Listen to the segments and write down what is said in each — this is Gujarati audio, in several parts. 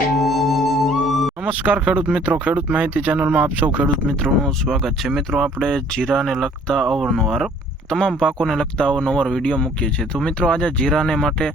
નમસ્કાર ખેડૂત મિત્રો, ખેડૂત માહિતી ચેનલમાં આપ સૌ ખેડૂત મિત્રોનું સ્વાગત છે. મિત્રો, આપણે જીરાને લગતા અવારનવાર તમામ પાકોને લગતા અવારનવાર વીડિયો મૂકીએ છીએ. તો મિત્રો, આજે જીરાને માટે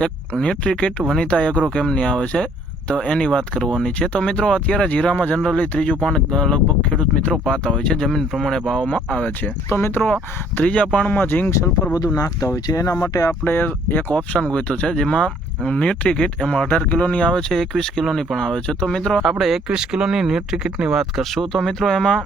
એક ન્યુટ્રિકેટ વનિતા એગ્રો કેમની આવે છે? તો એની વાત કરવાની છે. તો મિત્રો, અત્યારે જીરામાં જનરલી ત્રીજું પાન લગભગ ખેડૂત મિત્રો પાતા હોય છે, જમીન પ્રમાણે ભાવમાં આવે છે. તો મિત્રો, ત્રીજા પાનમાં ઝીંક, સલ્ફર બધું નાખતા હોય છે. એના માટે આપણે એક ઓપ્શન ગોતો છે, જેમાં ન્યુટ્રીકીટ એમાં અઢાર કિલોની આવે છે, એકવીસ કિલોની પણ આવે છે. તો મિત્રો, આપણે એકવીસ કિલોની ન્યુટ્રીકીટની વાત કરશું. તો મિત્રો, એમાં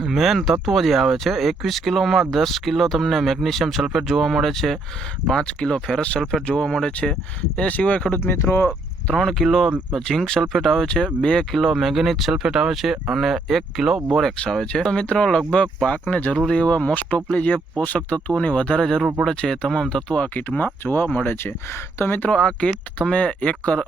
મેન તત્વો જે આવે છે, એકવીસ કિલોમાં દસ કિલો તમને મેગ્નેશિયમ સલ્ફેટ જોવા મળે છે, પાંચ કિલો ફેરસ સલ્ફેટ જોવા મળે છે. એ સિવાય ખેડૂત મિત્રો ત્રણ કિલો ઝીંક સલ્ફેટ આવે છે, બે કિલો મેગ્નેઝ સલ્ફેટ આવે છે અને એક કિલો બોરેક્સ આવે છે. તો મિત્રો, લગભગ પાકને જરૂરી એવા મોસ્ટ ઓફલી જે પોષક તત્વોની વધારે જરૂર પડે છે એ તમામ તત્વો આ કીટમાં જોવા મળે છે. તો મિત્રો, આ કીટ તમે એકર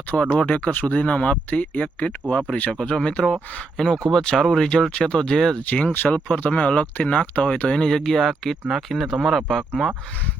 અથવા દોઢ એકર સુધીના માપથી એક કીટ વાપરી શકો છો. મિત્રો, એનું ખૂબ જ સારું રિઝલ્ટ છે તો જે ઝીંક સલ્ફર તમે અલગથી નાખતા હોય તો એની જગ્યાએ આ કીટ નાખીને તમારા પાકમાં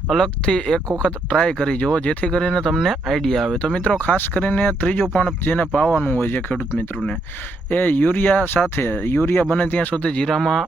અલગથી એક વખત ટ્રાય કરી જુઓ, જેથી કરીને તમને આઈડિયા આવે. તો મિત્રો, ખાસ કરીને ત્રીજું પણ જેને પાવાનું હોય છે ખેડૂત મિત્રોને, એ યુરિયા સાથે, યુરિયા બને ત્યાં સુધી જીરામાં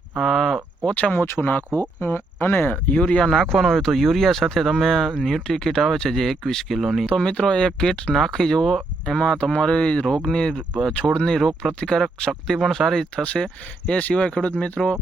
ઓછામાં ઓછું નાખવું. અને યુરિયા નાખવાનો હોય તો યુરિયા સાથે તમે ન્યુટ્રી કીટ આવે છે જે એકવીસ કિલોની. તો મિત્રો, એ કીટ નાખી જુઓ. એમાં તમારી રોગની, છોડની રોગ પ્રતિકારક શક્તિ પણ સારી થશે. એ સિવાય ખેડૂત મિત્રો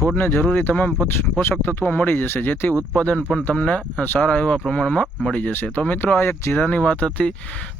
છોડને જરૂરી તમામ પોષ- પોષક તત્વો મળી જશે, જેથી ઉત્પાદન પણ તમને સારા એવા પ્રમાણમાં મળી જશે. તો મિત્રો, આ એક જીરાની વાત હતી.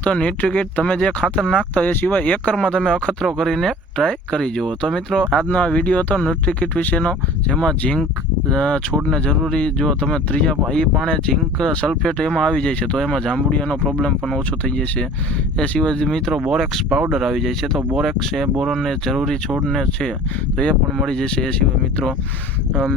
તો ન્યુટ્રીગેટ તમે જે ખાતર નાખતા એ સિવાય એકરમાં તમે અખતરો કરીને ટ્રાય કરી જુઓ. તો મિત્રો, આજનો આ વીડિયો હતો ન્યુટ્રીકિટ વિશેનો, જેમાં ઝીંક છોડને જરૂરી જો તમે ત્રીજા એ પાણે ઝીંક સલ્ફેટ એમાં આવી જાય છે, તો એમાં જાંબુડિયાનો પ્રોબ્લેમ પણ ઓછો થઈ જશે એ સિવાય મિત્રો બોરેક્સ પાવડર આવી જાય છે, તો બોરેક્સ એ બોરોનને જરૂરી છોડને છે, તો એ પણ મળી જશે. એ સિવાય મિત્રો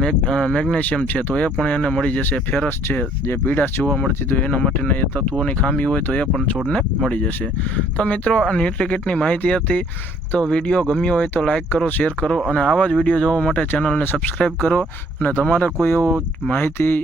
મેગ મેગ્નેશિયમ છે, તો એ પણ એને મળી જશે. ફેરસ છે, જે પીડાશ જોવા મળતી તો એના માટેના એ તત્વોની ખામી હોય તો એ પણ છોડને મળી જશે. તો મિત્રો, આ ન્યુટ્રિકેટની માહિતી હતી, તો વીડિયો ગમ્યો હોય તો લાઇક કરો શેર કરો અને આવા જ વીડિયો જોવા માટે ચેનલને સબસ્ક્રાઈબ કરો. અને તમારે કોઈ એવો માહિતી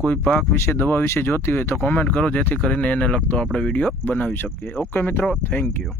કોઈ પાક વિશે, દવા વિશે જોતી હોય તો કોમેન્ટ કરો, જેથી કરીને એને લગતો આપણે વીડિયો બનાવી શકીએ. ઓકે મિત્રો થેન્ક યુ